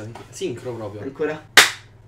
Ammazza, sincro proprio. Ancora?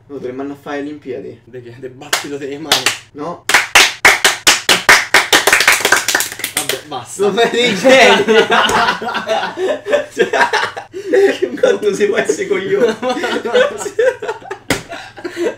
No, dovremmo andare a fare le Olimpiadi. De che? De battito delle mani. No? Vabbè, basta. Non fai dei geni! Cioè, quanto si può essere coglione?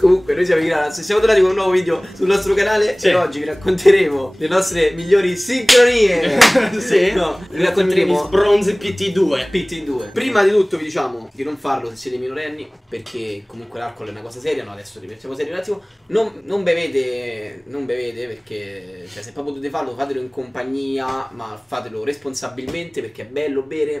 Comunque, noi siamo i Granas, siamo tornati con un nuovo video sul nostro canale Sì. e oggi vi racconteremo le nostre migliori sincronie. sì. No, vi racconteremo Bronze PT2. PT2. Prima di tutto vi diciamo di non farlo se siete minorenni, perché comunque l'alcol è una cosa seria, no adesso diventiamo seri un attimo. Non, non bevete, non bevete perché, cioè se proprio dovete farlo fatelo in compagnia, ma fatelo responsabilmente perché è bello bere,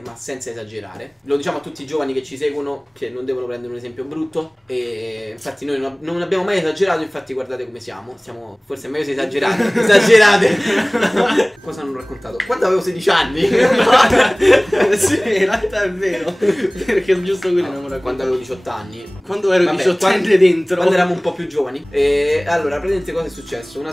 ma senza esagerare. Lo diciamo a tutti i giovani che ci seguono, che non devono prendere un esempio brutto. E infatti noi non, non abbiamo mai esagerato, infatti guardate come siamo. Siamo, forse è meglio se esagerate. esagerate. Cosa hanno raccontato? Quando avevo 16 anni. sì, in realtà è vero. Perché giusto quello non me lo quando avevo 18 anni. Quando ero Vabbè, 18 quando- anni dentro. Quando eravamo un po' più giovani. E allora, praticamente cosa è successo? Una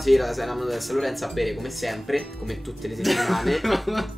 sera eravamo da San Lorenzo a bere come sempre, come tutte le settimane.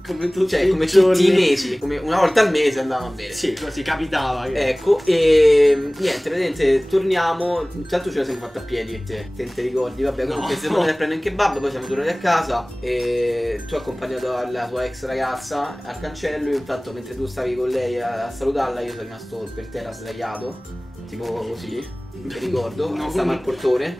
come tutti cioè, come giorni. tutti i mesi. Come una volta al mese andavamo a bere. Sì, così capitava. che- Ecco, e niente, praticamente torniamo. Intanto ce la siamo fatta a piedi, te, te, te ricordi? Vabbè, No. comunque siamo andati a prendere un kebab, poi siamo tornati a casa. E tu accompagnato alla tua ex ragazza al cancello. Io intanto mentre tu stavi con lei a, salutarla, io sono rimasto per terra sdraiato. Tipo così, non mi ricordo. No, come- al portone.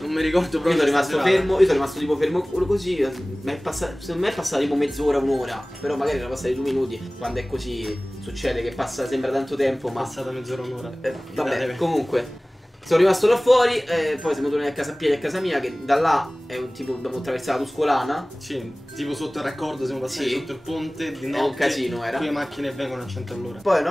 Non mi ricordo Io proprio. sono rimasto sta serata. fermo, io sono rimasto tipo fermo così, mi è passato, secondo me è passata tipo mezz'ora, un'ora, però magari era passati due minuti, quando è così succede che passa, sembra tanto tempo, ma Passata mezz'ora un'ora. eh, vabbè, comunque. Sono rimasto là fuori, e poi siamo tornati a casa a piedi a casa mia, che da là è un tipo, abbiamo attraversato la Tuscolana. Sì, tipo sotto il raccordo siamo passati Sì. sotto il ponte di È notte. un casino era. Qui le macchine vengono a 100 all'ora. Poi una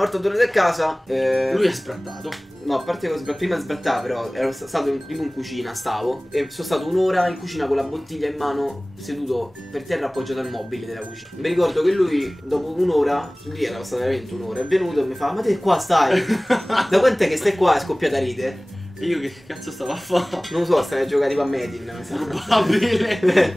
volta tornati a casa, eh, Lui è sbrattato. No, a parte che sbra- prima di sbrattare però ero sta- stato in, tipo in cucina, stavo E sono stato un'ora in cucina con la bottiglia in mano Seduto per terra appoggiato al mobile della cucina Mi ricordo che lui dopo un'ora Lì era passata veramente un'ora È venuto e mi fa Ma te qua stai? da quant'è che stai qua? È scoppiata ride E io che cazzo stavo a fare? Non so, stai a giocare tipo a Medin. Probabile.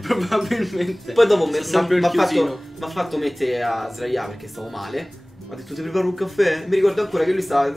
probabilmente. Poi dopo mi ha fatto, fatto mettere a sdraiare perché stavo male ho detto ti preparo un caffè Mi ricordo ancora che lui stava,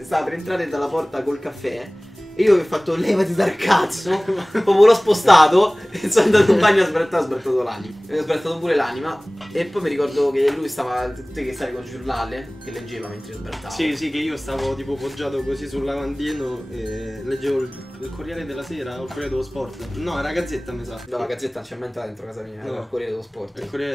stava per entrare dalla porta col caffè E io ho fatto levati dal cazzo Proprio l'ho spostato E sono andato in bagno a sbrattare Ho sbrattato l'anima. E ho sbrattato pure l'anima. E poi mi ricordo che lui stava Te che stavi col giornale Che leggeva mentre io sbrattavo. Sì, sì, che io stavo tipo poggiato così sul lavandino e leggevo il, il Corriere della Sera o il Corriere dello Sport. No, era Gazzetta, mi sa. No la gazzetta non c'è mai dentro casa mia Era No. il Corriere dello Sport Il Corriere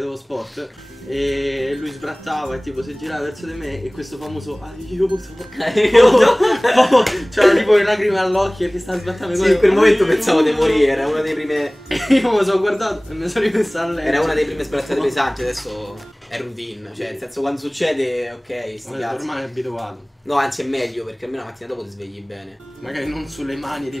dello Sport. E lui sbrattava e tipo si girava verso di me e questo famoso aiuto. Aiuto. Oh, C'era tipo le lacrime all'occhio e ti stava sbrattando Sì, in quel momento pensavo di morire Era una dei prime io mi sono guardato e mi sono rimessa a letto. Era una delle prime sbrattate pesanti, adesso è routine. Cioè, nel senso, quando succede, ok, sti Vabbè, cazzi. ormai è abituato. No, anzi, è meglio perché almeno la mattina dopo ti svegli bene. Magari non sulle mani dei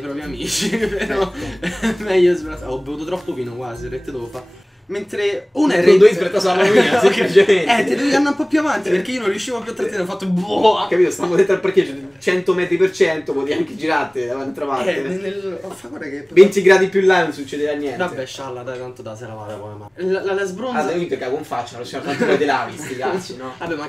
propri amici, però è meglio sbrattare. Ho bevuto troppo vino quasi, te devo fare. Mentre una è Tu devi sbrattare sulla rovina, semplicemente. Eh, ti devi andare un po' più avanti perché io non riuscivo più a trattenere, ho fatto boh. Ho capito, stavamo dentro al parcheggio 100 metri per cento, potevi anche girarti dall'altra parte. Eh, nel... oh, fa che 20 gradi più là non succederà niente. Vabbè, scialla, dai, tanto da se la vada poi, ma. La, la, la sbronza. Ah, te cago in faccia, non c'è tanto poi te lavi, sti cazzi, no? Vabbè, ma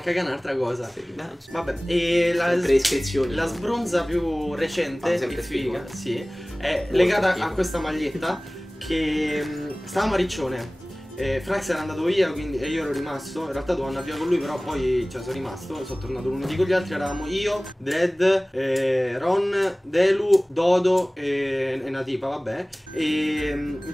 caga un'altra cosa. Sì, so. Vabbè, e la, la sbronza più recente, Ah, sempre che figa, figo. sì, è Molto legata figo. a questa maglietta che mh, stavamo a Riccione. Eh, Frax era andato via quindi, e io ero rimasto. In realtà dovevo andare via con lui, però poi cioè, sono rimasto. Sono tornato lunedì con gli altri. Eravamo io, Dead, eh, Ron, Delu, Dodo e, e Natipa, vabbè. E in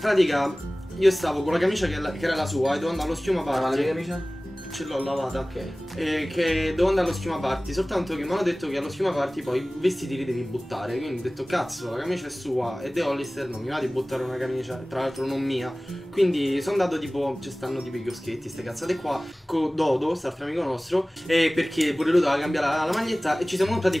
pratica io stavo con la camicia che, la- che era la sua e dovevo andare allo schiuma Ma la party. mia camicia? Ce l'ho lavata. Ok. Eh, che devo andare allo schema party, soltanto che mi hanno detto che allo schema party poi i vestiti li devi buttare. Quindi ho detto cazzo, la camicia è sua e De Hollister non mi va di buttare una camicia, tra l'altro non mia. Quindi sono andato tipo, ci stanno tipo i chioschetti, ste cazzate qua, con Dodo, quest'altro amico nostro, e perché pure lui doveva cambiare la, la maglietta e ci siamo comprati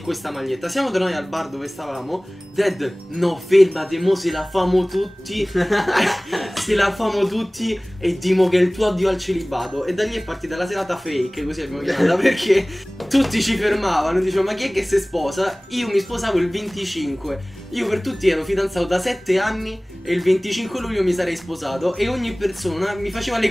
questa maglietta. Siamo tornati al bar dove stavamo. Dead, no, fermate, mo se la famo tutti. se la famo tutti e dimo che il tuo addio al celibato. E da lì è partita la serata fake, così abbiamo chiamata, perché tutti ci fermavano, dicevano ma chi è che si sposa? Io mi sposavo il 25. Io per tutti ero fidanzato da 7 anni e il 25 luglio mi sarei sposato e ogni persona mi faceva le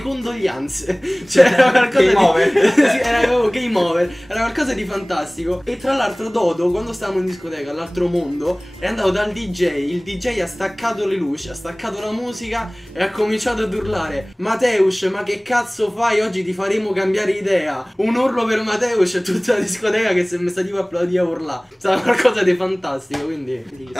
condoglianze. Cioè era qualcosa Game di over. sì, era proprio game over, era qualcosa di fantastico. E tra l'altro Dodo, quando stavamo in discoteca all'altro mondo, è andato dal DJ, il DJ ha staccato le luci, ha staccato la musica e ha cominciato ad urlare "Mateus, ma che cazzo fai? Oggi ti faremo cambiare idea". Un urlo per Mateus e tutta la discoteca che si è messa tipo a applaudire a urlare. Stava qualcosa di fantastico, quindi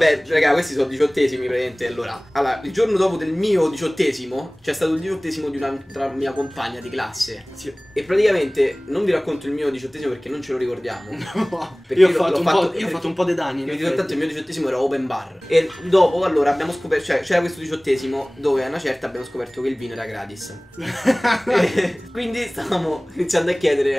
Vabbè, raga, questi sono diciottesimi praticamente. Allora, allora, il giorno dopo del mio diciottesimo, c'è stato il diciottesimo di un'altra mia compagna di classe. Sì. E praticamente non vi racconto il mio diciottesimo perché non ce lo ricordiamo. Perché io ho fatto, un fatto- po', io ho fatto un po' di danni. in Io effetti. tanto il mio diciottesimo era open bar. E dopo, allora, abbiamo scoperto. Cioè, c'era questo diciottesimo dove a una certa abbiamo scoperto che il vino era gratis. Quindi stavamo iniziando a chiedere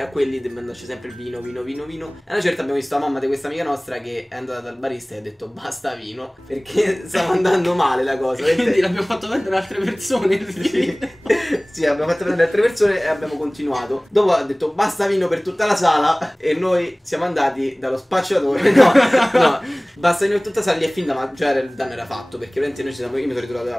a quelli di mandarci sempre il vino, vino, vino, vino. E a una certa abbiamo visto la mamma di questa amica nostra che è andata dal barista e ha detto basta vino. Perché stava andando male la cosa. Quindi l'abbiamo fatto vendere altre persone Sì. Sì, abbiamo fatto prendere altre persone e abbiamo continuato. Dopo ha detto basta vino per tutta la sala e noi siamo andati dallo spacciatore. No, no, basta vino per tutta la sala lì è finta, ma già era- il danno era fatto perché veramente noi ci siamo, io mi sono ritrovato a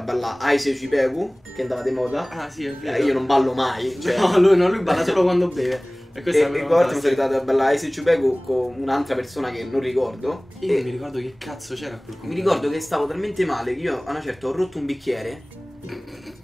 ballare Aise Cipegu che andava di moda. Ah, sì, è Eh, vero. io non ballo mai, cioè No, lui no, lui balla solo quando beve. E E, questa e volta mi sono ritrovato a ballare Aise Cipegu con un'altra persona che non ricordo. Io e non mi ricordo che cazzo c'era quel mi ricordo che stavo talmente male che io a una certa ho rotto un bicchiere.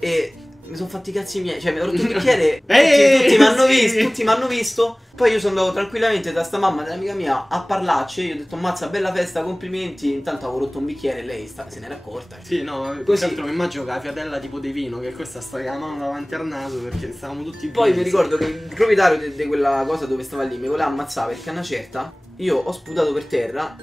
E mi sono fatti i cazzi miei. Cioè, mi ho rotto un bicchiere. Eh, tutti, tutti mi hanno sì. visto. Tutti mi hanno visto. Poi io sono andato tranquillamente da sta mamma dell'amica mia a parlarci. Io ho detto, mazza, bella festa, complimenti. Intanto avevo rotto un bicchiere e lei sta- se n'era accorta. Sì, no, Così. altro mi immagino che la fiatella tipo di vino, che questa sta la mano davanti al naso perché stavamo tutti Poi mi ricordo che il proprietario di quella cosa dove stava lì mi voleva ammazzare perché a una certa io ho sputato per terra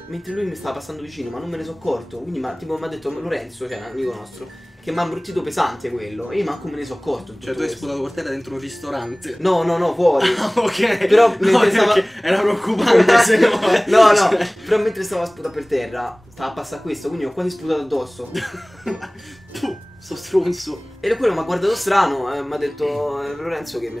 mentre lui mi stava passando vicino, ma non me ne sono accorto. Quindi ma, tipo mi ha detto Lorenzo, cioè un amico nostro, che mi ha imbruttito pesante quello. E io manco me ne sono accorto. Cioè, tu hai sputato per terra dentro un ristorante. No, no, no, fuori. Ah, ok. Però no, mentre stava- era preoccupante se no. no, no, Cioè, però mentre stavo a sputare per terra, stava a passare questo, quindi ho quasi sputato addosso. tu, sto stronzo. E quello mi ha guardato strano, eh, mi ha detto eh, Lorenzo che mi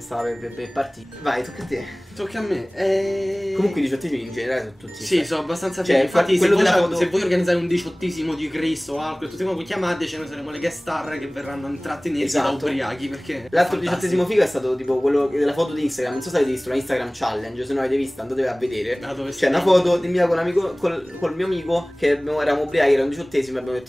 stava per, per, per partire. Vai, tocca a te. Tocca a me. Eh... Comunque i diciottesimi in generale sono tutti. Sì, sono abbastanza Cioè. Infatti, se quello voi, della foto- se vuoi organizzare un diciottesimo di Cristo o altro, tutti quanti chiamateci, noi saremo le guest star che verranno intrattenerti Esatto. da ubriachi. Perché. L'altro diciottesimo figo è stato tipo quello della foto di Instagram. Non so se avete visto la Instagram challenge. Se non l'avete vista, andate a vedere. Ah, dove C'è una foto di mia con amico, col, col mio amico che abbiamo- eravamo ubriachi, era un diciottesimo. Abbiamo detto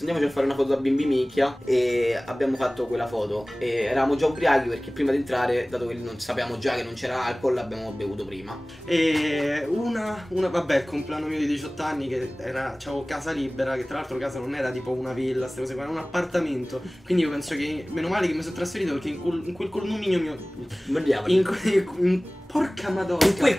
andiamoci a fare una foto da bimbi minchia. E abbiamo fatto quella foto. E eravamo già ubriachi perché prima di entrare, dato che non sapevamo già che non c'era alcol, abbiamo bevuto prima. E una, una, vabbè, il compleanno mio di 18 anni che era, c'avevo casa libera, che tra l'altro casa non era tipo una villa, queste cose qua, era un appartamento. Quindi io penso che, meno male che mi sono trasferito perché in, quel- in quel condominio mio... Mi odiavano. In, que- in- porca madonna. In quel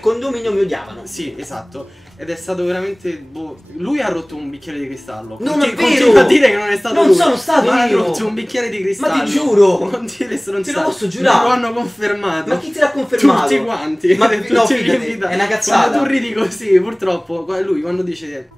condominio mi odiavano. Sì, esatto. Ed è stato veramente. Boh, lui ha rotto un bicchiere di cristallo. Non Conti- è vero! continua a dire che non è stato Non lui. sono stato ma io! ha rotto un bicchiere di cristallo. Ma ti giuro! Non dire stronzate. Te lo posso giurare. Me lo hanno confermato. Ma chi te l'ha confermato? Tutti quanti. Ma tutti no, fidati, è una cazzata. Quando tu ridi così, purtroppo, lui quando dice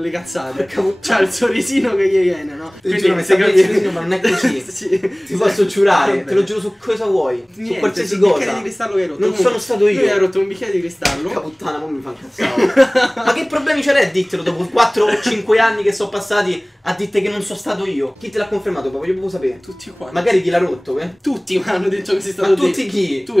le cazzate, c'ha il sorrisino che gli viene, no? Ti giuro, mi se sta venendo capi- il sorrisino, ma non è così. sì. Ti posso giurare, te lo giuro su cosa vuoi. su Niente, qualsiasi sul bicchiere cosa. di cristallo che hai rotto. Non Comunque, sono stato io. Lui ha rotto un bicchiere di cristallo. Porca puttana, mi fa incazzare. Ma che problemi a dirtelo dopo 4 o 5 anni che sono passati a dirti che non sono stato io? Chi te l'ha confermato? Proprio io volevo sapere. Tutti quanti. Magari chi l'ha rotto, eh? Tutti mi hanno detto che sei Ma stato tutti te. chi? Tu,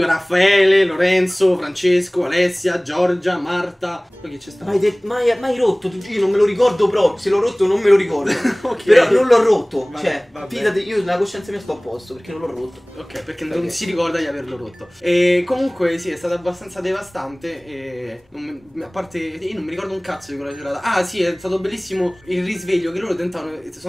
Raffaele, Lorenzo, Francesco, Alessia, Giorgia, Marta. Poi chi c'è stato? Mai, mai, mai rotto, io non me lo ricordo proprio. Se l'ho rotto non me lo ricordo. Ok. Però non l'ho rotto. Vabbè, cioè, vabbè. fidati, io nella coscienza mia sto a posto perché non l'ho rotto. Ok, perché Perché? non si ricorda di averlo rotto. E comunque sì, è stato abbastanza devastante. E mi- a parte, io non mi ricordo un cazzo di quella serata. Ah, sì, è stato bellissimo il risveglio che loro tentavano. Sono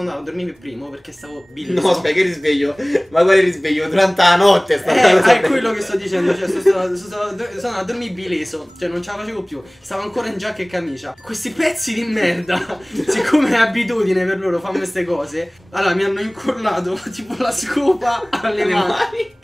andato a dormire per primo perché stavo bileso. No, aspetta, che risveglio? Ma quale risveglio? Durante la notte Eh, cosa. è quello che sto dicendo, cioè sono, stato, sono, stato sono andato a dormire bileso, cioè non ce la facevo più, stavo ancora in giacca e camicia. Questi pezzi di merda, siccome è abitudine per loro farmi queste cose, allora mi hanno incollato tipo la scopa alle Le mani.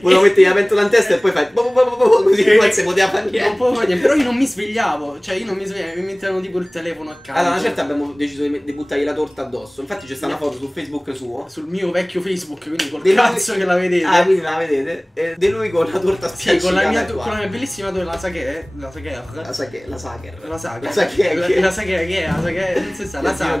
Volevo mettere la pentola in testa e poi fai bo- bo- bo- bo- così E- poi si poteva fare Non niente. potevo fare niente, però io non mi svegliavo, cioè io non mi svegliavo, mi mettevano tipo il telefono accanto. Allora, una certa abbiamo deciso di, di buttargli la torta addosso. Infatti c'è stata una foto su Facebook suo. Sul mio vecchio Facebook, quindi col lui- cazzo che la vedete. Ah, quindi la vedete? E di lui con la torta sì, con la, mia, spiaccicata con la qua. mia bellissima torta, la Sacher, la Sacher. La Sacher. La Sacher. La Sacher. La Sacher. La, che- la Sacher che è? La Sacher, non si sa, la Sacher.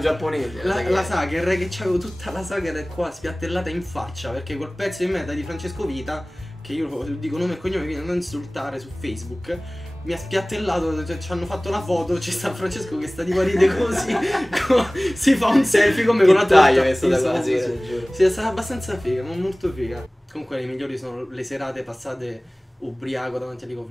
giapponese. La, la Sacher che c'avevo tutta la Sacher qua spiattellata in faccia perché quel pezzo di merda di Francesco Vita che io dico nome e cognome viene da insultare su Facebook. Mi ha spiattellato cioè, ci hanno fatto la foto c'è sta Francesco che sta tipo a ride così co- si fa un selfie come con la è stata quella sera, giuro. sì è stata abbastanza figa ma molto figa. Comunque le migliori sono le serate passate ubriaco davanti a League of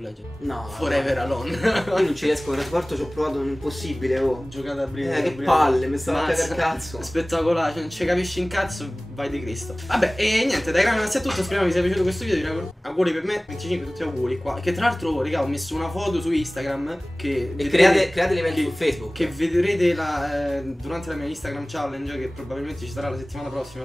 Legends No. Forever Alone Io non ci riesco, nel quarto ci ho provato un impossibile, oh. giocata a brio Eh, che ubriaco. palle, mi stava a cagare cazzo. Spettacolare, cioè non ci capisci in cazzo, vai di Cristo. Vabbè, e niente, dai grazie a tutti, speriamo vi sia piaciuto questo video. vi Auguri per me, 25 tutti auguri qua. Che tra l'altro, raga, ho messo una foto su Instagram che E vedrete- create, create l'evento su Facebook. che vedrete la, eh, durante la mia Instagram challenge che probabilmente ci sarà la settimana prossima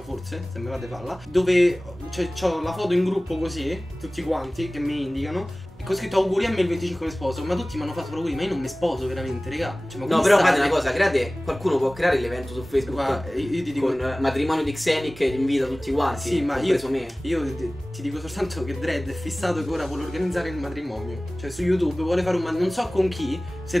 forse se mi fate farla dove cioè, ho la foto in gruppo così tutti quanti che mi indicano e con scritto auguri a me il 25 mi sposo ma tutti mi hanno fatto auguri ma io non mi sposo veramente raga cioè, ma No, però state? fate una cosa, create, qualcuno può creare l'evento su Facebook Guarda, io ti dico con eh, matrimonio di Xenic e invita tutti quanti. Sì, ma io- me. Io ti, ti dico soltanto che Dredd è fissato che ora vuole organizzare il matrimonio. Cioè su YouTube vuole fare un matrimonio. Non so con chi si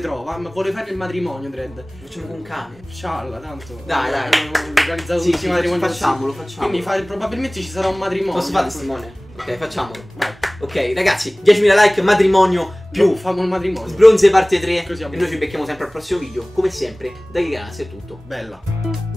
trova, ma vuole fare il matrimonio Dredd. Facciamo con cane. Scialla, tanto. Dai, dai. Abbiamo organizzato Sì, tutti sì, i matrimoni facciamolo, facciamolo. Quindi fa- probabilmente ci sarà un matrimonio. Posso fare testimone? Ok, facciamolo. Vai. Ok, ragazzi, 10.000 like, matrimonio più Più famo il matrimonio. sbronze parte 3. Così E noi ci becchiamo sempre al prossimo video. Come sempre, da Grazie è tutto. Bella.